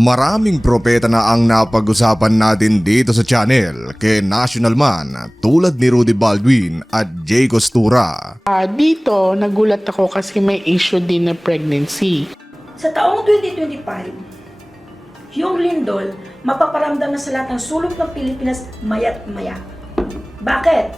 Maraming propeta na ang napag-usapan natin dito sa channel kay National Man tulad ni Rudy Baldwin at Jay Costura. Ah, dito, nagulat ako kasi may issue din na pregnancy. Sa taong 2025, yung lindol, mapaparamdam na sa lahat ng sulok ng Pilipinas mayat maya. Bakit?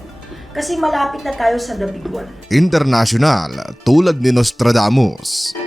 Kasi malapit na tayo sa the big one. International tulad ni Nostradamus.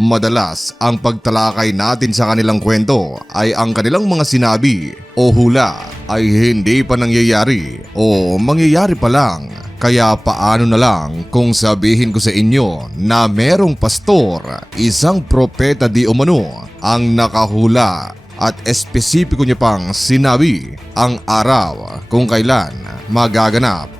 Madalas, ang pagtalakay natin sa kanilang kwento ay ang kanilang mga sinabi o hula ay hindi pa nangyayari o mangyayari pa lang. Kaya paano na lang kung sabihin ko sa inyo na merong pastor, isang propeta di umano, ang nakahula at espesipiko niya pang sinabi ang araw kung kailan magaganap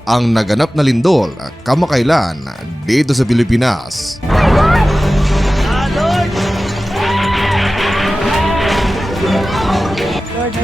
ang naganap na lindol kamakailan dito sa Pilipinas. Lord,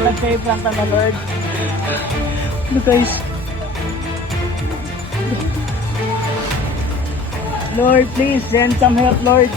nag-save lang kami, Lord. Ano guys? Lord, please send some help, Lord.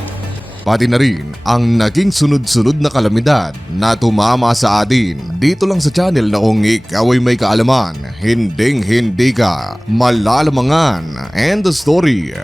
Pati na rin ang naging sunod-sunod na kalamidad na tumama sa atin dito lang sa channel na kung ikaw ay may kaalaman, hinding hindi ka malalamangan. And the story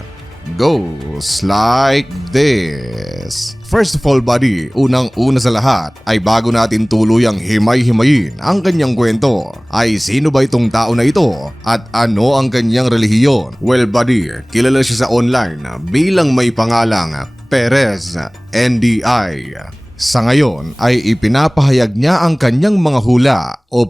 goes like this. First of all buddy, unang-una sa lahat ay bago natin tuluyang himay-himayin ang kanyang kwento ay sino ba itong tao na ito at ano ang kanyang relihiyon? Well buddy, kilala siya sa online bilang may pangalang Perez NDI. Sa ngayon ay ipinapahayag niya ang kanyang mga hula o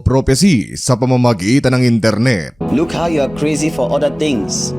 prophecy sa pamamagitan ng internet. Look how you're crazy for other things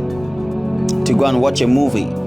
to go and watch a movie.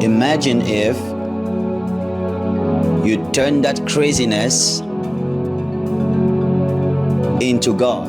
Imagine if you turn that craziness into God.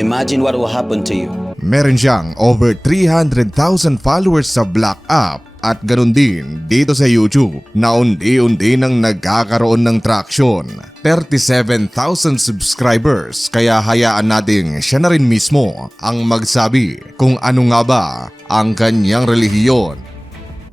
Imagine what will happen to you. Meron siyang over 300,000 followers sa Black App at ganun din dito sa YouTube na unti-unti nang nagkakaroon ng traction. 37,000 subscribers kaya hayaan nating siya na rin mismo ang magsabi kung ano nga ba ang kanyang relihiyon.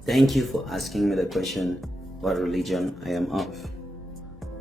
Thank you for asking me the question what religion I am of.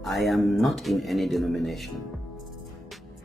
I am not in any denomination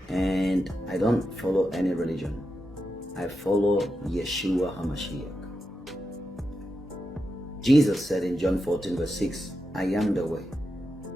and I don't follow any religion. I follow Yeshua HaMashiach. Jesus said in John 14, verse 6, I am the way,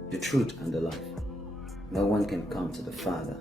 the truth, and the life. No one can come to the Father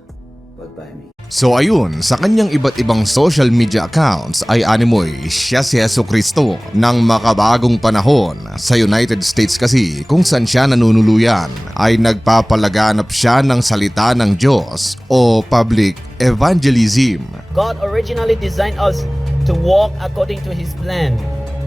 but by me. So ayun, sa kanyang iba't ibang social media accounts ay animoy siya si Yeso Kristo ng makabagong panahon. Sa United States kasi kung saan siya nanunuluyan ay nagpapalaganap siya ng salita ng Diyos o public evangelism. God originally designed us to walk according to His plan.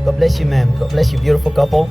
God bless you, ma'am. God bless you, beautiful couple.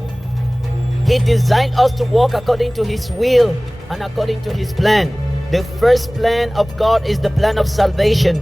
He designed us to walk according to His will and according to His plan. The first plan of God is the plan of salvation,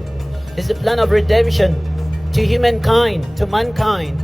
is the plan of redemption to humankind, to mankind.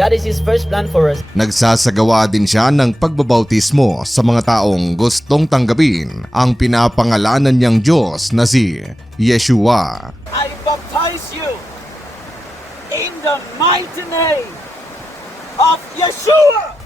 That is His first plan for us. Nagsasagawa din siya ng pagbabautismo sa mga taong gustong tanggapin ang pinapangalanan niyang Diyos na si Yeshua. I baptize you in the mighty name of Yeshua.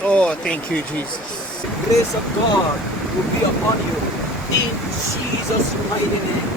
Oh, thank you, Jesus. grace of God will be upon you in Jesus' mighty name.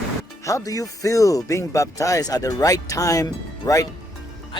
How do you feel being baptized at the right time, right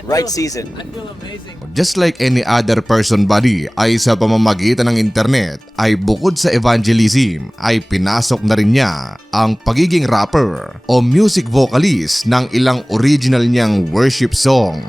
right season? I feel amazing. Just like any other person body ay sa pamamagitan ng internet ay bukod sa evangelism ay pinasok na rin niya ang pagiging rapper o music vocalist ng ilang original niyang worship song.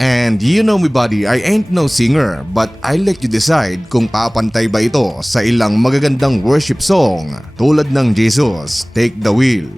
And you know me buddy, I ain't no singer but I let you decide kung papantay ba ito sa ilang magagandang worship song tulad ng Jesus, Take the Wheel.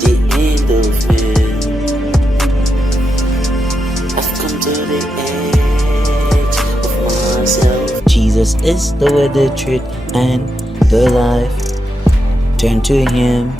the end of come to the edge of myself. Jesus is the way, the truth, and the life. Turn to Him.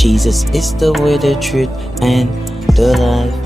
Jesus is the way, the truth, and the life.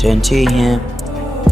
Turn to Him.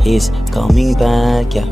He's coming back, yeah.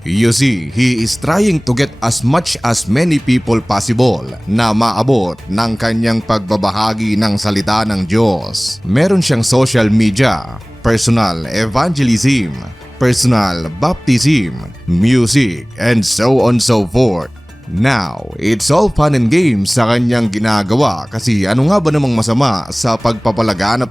You see, he is trying to get as much as many people possible na maabot ng kanyang pagbabahagi ng salita ng Diyos. Meron siyang social media, personal evangelism, personal baptism, music, and so on so forth. Now, it's all fun and games sa kanyang ginagawa kasi ano nga ba namang masama sa pagpapalaganap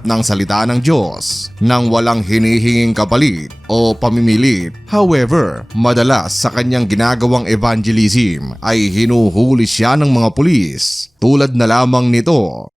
ng salita ng Diyos nang walang hinihinging kapalit o pamimilit. However, madalas sa kanyang ginagawang evangelism ay hinuhuli siya ng mga pulis tulad na lamang nito.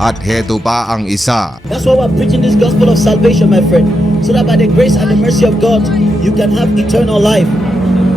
At heto pa ang isa. That's why we're preaching this gospel of salvation, my friend. So that by the grace and the mercy of God, you can have eternal life.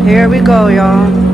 Here we go, y'all.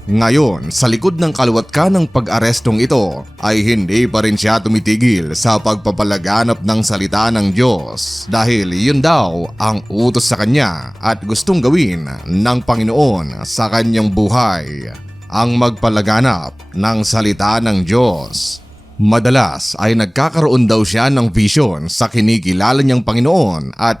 Ngayon, sa likod ng kalwat ka ng pag-arestong ito ay hindi pa rin siya tumitigil sa pagpapalaganap ng salita ng Diyos dahil yun daw ang utos sa kanya at gustong gawin ng Panginoon sa kanyang buhay ang magpalaganap ng salita ng Diyos. Madalas ay nagkakaroon daw siya ng vision sa kinikilala niyang Panginoon at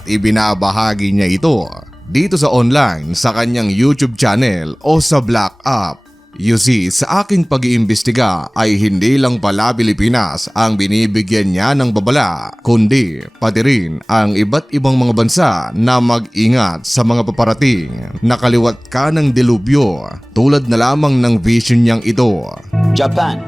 ibinabahagi niya ito dito sa online sa kanyang YouTube channel o sa Black App. You see, sa aking pag-iimbestiga ay hindi lang pala Pilipinas ang binibigyan niya ng babala, kundi pati rin ang iba't ibang mga bansa na mag-ingat sa mga paparating. Nakaliwat ka ng delubyo tulad na lamang ng vision niyang ito. Japan.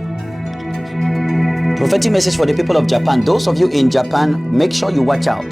Prophetic message for the people of Japan. Those of you in Japan, make sure you watch out.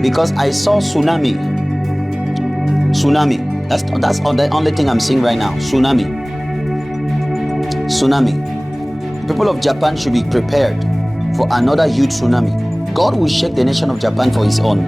Because I saw tsunami. Tsunami. That's that's the only thing I'm seeing right now. Tsunami. Tsunami. People of Japan should be prepared for another huge tsunami. God will shake the nation of Japan for his own.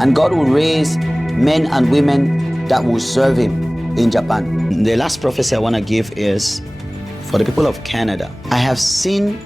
And God will raise men and women that will serve him in Japan. The last prophecy I want to give is for the people of Canada. I have seen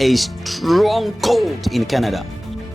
a strong cold in Canada.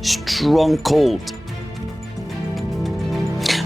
Strong cold.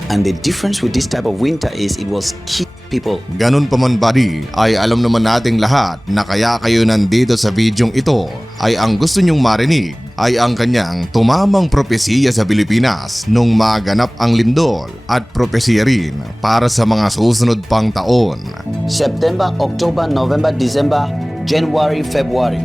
And the difference with this type of winter is it was keep people Ganun pa man buddy, ay alam naman nating lahat na kaya kayo nandito sa videong ito ay ang gusto nyong marinig ay ang kanyang tumamang propesiya sa Pilipinas nung maganap ang lindol at propesiya rin para sa mga susunod pang taon. September, October, November, December, January, February.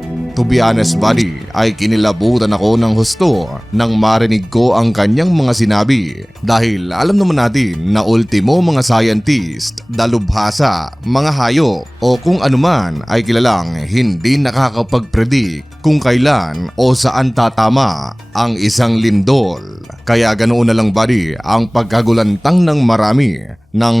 To be honest buddy, ay kinilabutan ako ng husto nang marinig ko ang kanyang mga sinabi. Dahil alam naman natin na ultimo mga scientist, dalubhasa, mga hayop o kung anuman ay kilalang hindi nakakapag-predict kung kailan o saan tatama ang isang lindol. Kaya ganoon na lang buddy ang pagkagulantang ng marami nang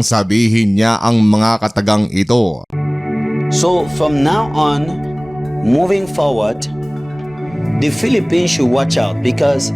sabihin niya ang mga katagang ito. So from now on, moving forward, the Philippines should watch out because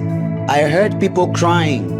I heard people crying.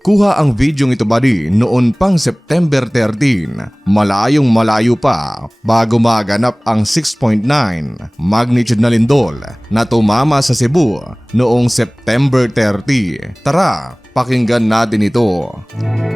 Kuha ang videong ito buddy noon pang September 13, malayong malayo pa bago maganap ang 6.9 magnitude na lindol na tumama sa Cebu noong September 30. Tara, pakinggan natin ito.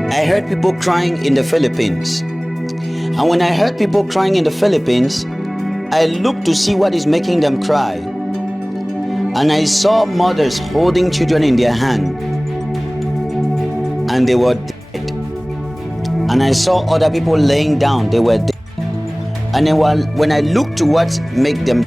I heard people crying in the Philippines. And when I heard people crying in the Philippines, I looked to see what is making them cry. And I saw mothers holding children in their hand. And they were dead. And I saw other people laying down, they were dead. And then when I looked to what make them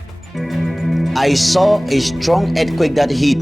I saw a strong earthquake that hit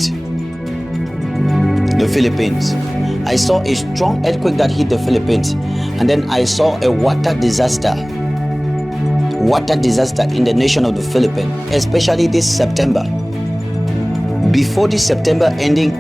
the Philippines. I saw a strong earthquake that hit the Philippines. And then I saw a water disaster. water disaster in the nation of the Philippines, especially this September. Before this September ending,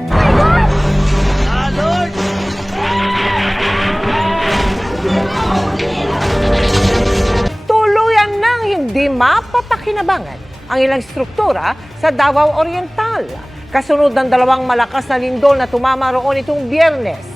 Tuluyan nang hindi mapapakinabangan ang ilang struktura sa Davao Oriental. Kasunod ng dalawang malakas na lindol na tumama roon itong biyernes.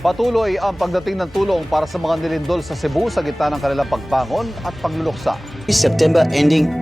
Patuloy ang pagdating ng tulong para sa mga nilindol sa Cebu sa gitna ng kanilang pagbangon at pagluluksa. September ending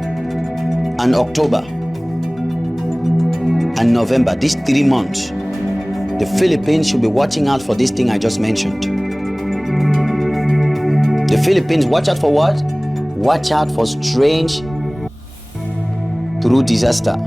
and October and November, these three months, the Philippines should be watching out for this thing I just mentioned. The Philippines, watch out for what? Watch out for strange through disaster.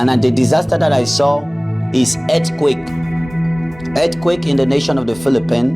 And the disaster that I saw is earthquake. Earthquake in the nation of the Philippines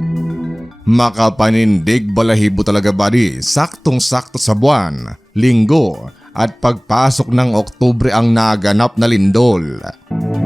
Makapanindig balahibo talaga buddy, saktong-sakto sa buwan, linggo, at pagpasok ng Oktubre ang naganap na lindol.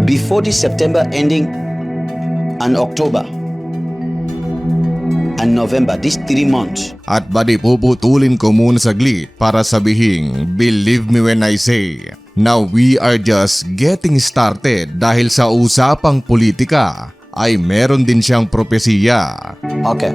before this September ending and October and November, these three months, At buddy, puputulin ko muna saglit para sabihin, believe me when I say, now we are just getting started dahil sa usapang politika ay meron din siyang propesiya. okay.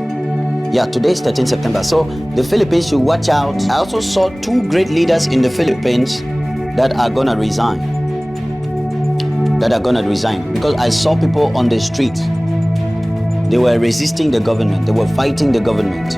Yeah, today is 13 September. So the Philippines should watch out. I also saw two great leaders in the Philippines that are gonna resign. That are gonna resign because I saw people on the street. They were resisting the government. They were fighting the government.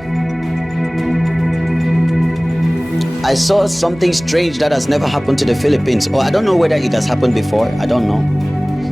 I saw something strange that has never happened to the Philippines, or I don't know whether it has happened before. I don't know,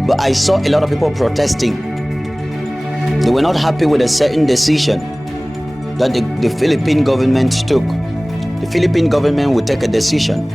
but I saw a lot of people protesting. They were not happy with a certain decision that the, the Philippine government took. The Philippine government will take a decision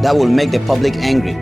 that will make the public angry.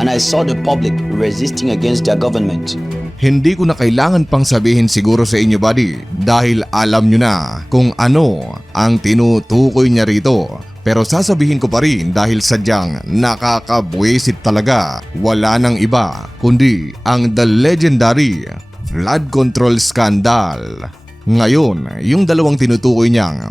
And I saw the public resisting against their government. Hindi ko na kailangan pang sabihin siguro sa inyo buddy dahil alam nyo na kung ano ang tinutukoy niya rito. Pero sasabihin ko pa rin dahil sadyang nakakabwisit talaga. Wala nang iba kundi ang the legendary flood control scandal. Ngayon, yung dalawang tinutukoy niyang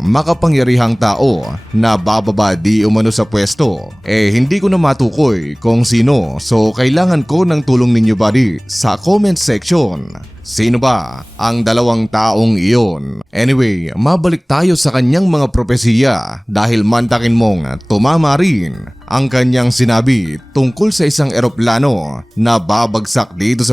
makapangyarihang tao na bababa di umano sa pwesto, eh hindi ko na matukoy kung sino so kailangan ko ng tulong ninyo buddy sa comment section. Sino ba ang dalawang taong iyon? Anyway, mabalik tayo sa kanyang mga propesiya dahil mantakin mong tumama rin ang kanyang sinabi tungkol sa isang eroplano na babagsak dito sa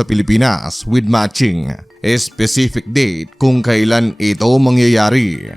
Pilipinas with matching specific date kung kailan ito mangyayari.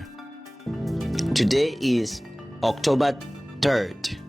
Today is October 3rd.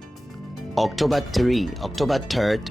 October 3, October 3rd,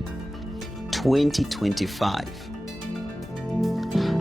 2025.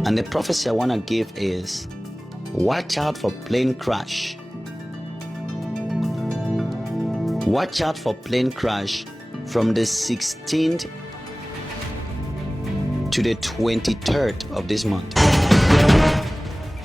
And the prophecy I want to give is watch out for plane crash. Watch out for plane crash from the 16th to the 23rd of this month.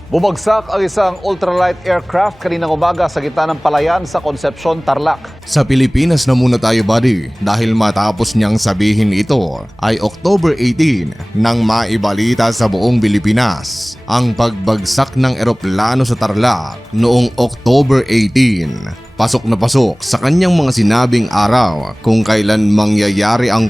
Bumagsak ang isang ultralight aircraft kaninang umaga sa gitna ng palayan sa Concepcion, Tarlac. Sa Pilipinas na muna tayo buddy dahil matapos niyang sabihin ito ay October 18 nang maibalita sa buong Pilipinas ang pagbagsak ng eroplano sa Tarlac noong October 18. Pasok na pasok sa kanyang mga sinabing araw kung kailan mangyayari ang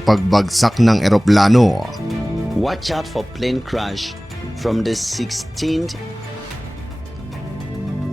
pagbagsak ng eroplano. Watch out for plane crash from the 16th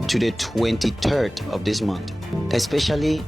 to the 23rd of this month, especially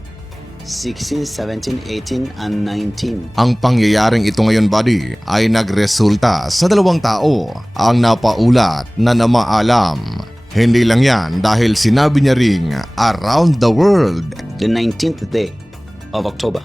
16, 17, 18, and 19. Ang pangyayaring ito ngayon buddy ay nagresulta sa dalawang tao ang napaulat na namaalam. Hindi lang yan dahil sinabi niya ring around the world The 19th day of October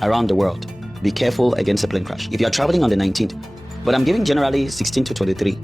around the world. Be careful against a plane crash. If you are traveling on the 19th, but I'm giving generally 16 to 23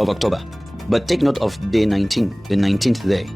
of October. But take note of day 19, the 19th day.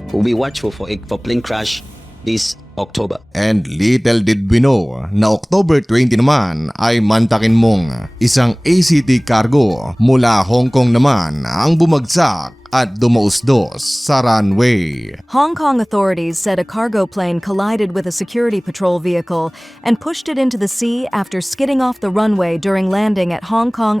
We'll be watchful for, for plane crash this October. And little did we know na October 20 naman ay mantakin mong isang ACT cargo mula Hong Kong naman ang bumagsak at dumausdos sa runway. Hong Kong authorities said a cargo plane collided with a security patrol vehicle and pushed it into the sea after skidding off the runway during landing at Hong Kong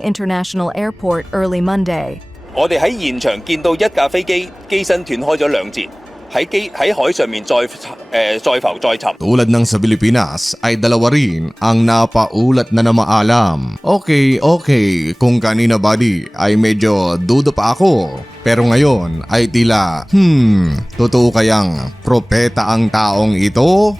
International Airport early Monday. 我哋喺现场见到一架飞机机身断开咗两截， 喺机喺海上面再诶、呃再浮再沉。 Tulad ng sa Pilipinas ay dalawa rin ang napaulat na namaalam. Okay, okay, kung kanina buddy ay medyo duda pa ako. Pero ngayon ay tila, hmm, totoo kayang propeta ang taong ito?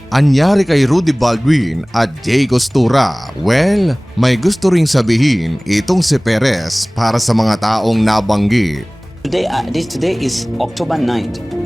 Anyari kay Rudy Baldwin at Jay Costura. Well, may gusto ring sabihin itong si Perez para sa mga taong nabanggit. Today, uh, this today is October 9th.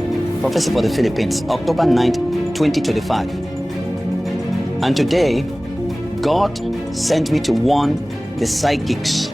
Prophecy for the Philippines, October 9th, 2025. And today, God sent me to warn the psychics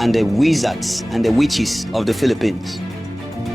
and the wizards and the witches of the Philippines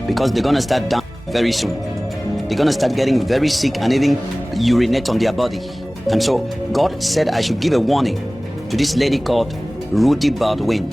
because they're gonna start down very soon. They're gonna start getting very sick and even urinate on their body. And so God said I should give a warning to this lady called Rudy Baldwin.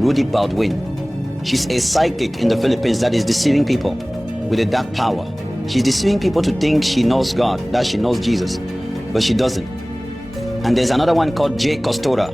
Rudy Baldwin. She's a psychic in the Philippines that is deceiving people with a dark power. She's deceiving people to think she knows God, that she knows Jesus, but she doesn't. And there's another one called Jay Costora.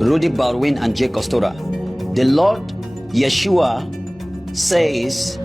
Rudy Baldwin and Jay Costora. The Lord Yeshua says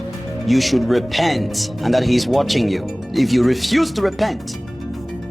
you should repent and that He's watching you. If you refuse to repent,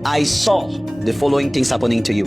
I saw the following things happening to you.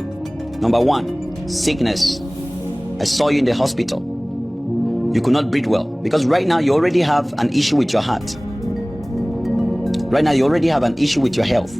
Number one, sickness. I saw you in the hospital. You could not breathe well because right now you already have an issue with your heart. Right now you already have an issue with your health.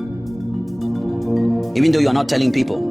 Even though you're not telling people.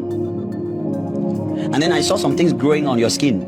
And then I saw some things growing on your skin.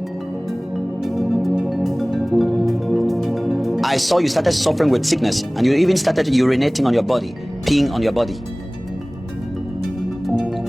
I saw you started suffering with sickness and you even started urinating on your body, peeing on your body.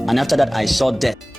And after that, I saw death.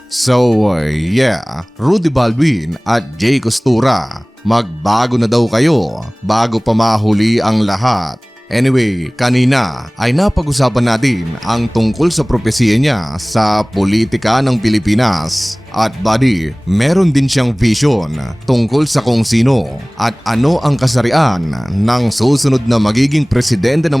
So, uh, yeah, Rudy Baldwin at Jay Costura, magbago na daw kayo bago pa mahuli ang lahat. Anyway, kanina ay napag-usapan natin ang tungkol sa propesiya niya sa politika ng Pilipinas. At buddy, meron din siyang vision tungkol sa kung sino at ano ang kasarian ng susunod na magiging presidente ng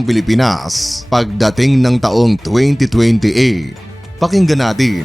Pilipinas pagdating ng taong 2028. Pakinggan natin.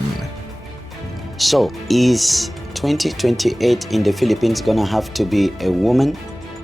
So, is 2028 in the Philippines gonna have to be a woman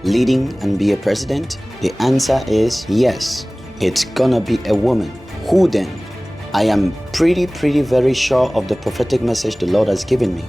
leading and be a president? The answer is yes. It's gonna be a woman. Who then? I am pretty, pretty, very sure of the prophetic message the Lord has given me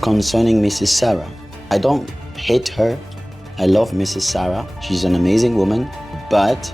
concerning Mrs. Sarah. I don't hate her. I love Mrs. Sarah. She's an amazing woman, but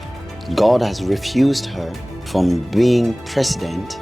God has refused her from being president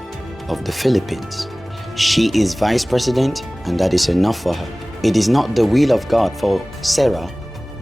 of the Philippines. She is vice president, and that is enough for her. It is not the will of God for Sarah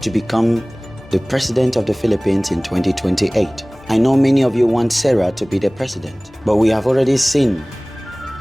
to become the president of the Philippines in 2028. I know many of you want Sarah to be the president, but we have already seen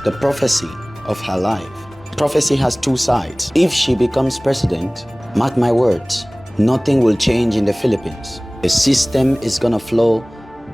the prophecy of her life. Prophecy has two sides. If she becomes president, mark my words, nothing will change in the Philippines. The system is gonna flow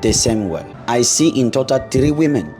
the same way. I see in total three women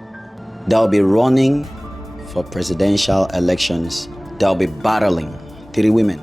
that will be running for presidential elections. They'll be battling three women.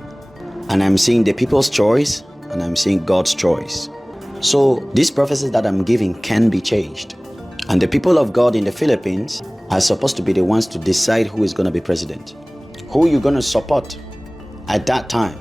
And I'm seeing the people's choice and I'm seeing God's choice. So these prophecies that I'm giving can be changed. And the people of God in the Philippines are supposed to be the ones to decide who is going to be president. Who you're going to support at that time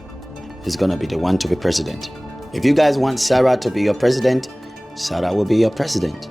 is going to be the one to be president. If you guys want Sarah to be your president, Sarah will be your president.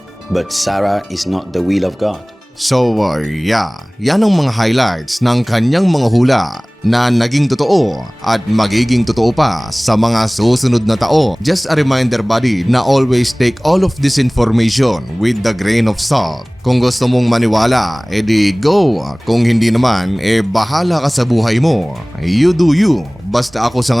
But Sarah is not the will of God. So, uh, yeah, yan ang mga highlights ng kanyang mga hula na naging totoo at magiging totoo pa sa mga susunod na tao. Just a reminder buddy na always take all of this information with the grain of salt. Kung gusto mong maniwala, edi go. Kung hindi naman, eh bahala ka sa buhay mo. You do you. Basta ako sa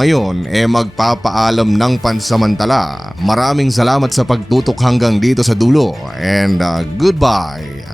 ngayon, eh magpapaalam ng pansamantala. Maraming salamat sa pagtutok hanggang dito sa dulo and uh, goodbye.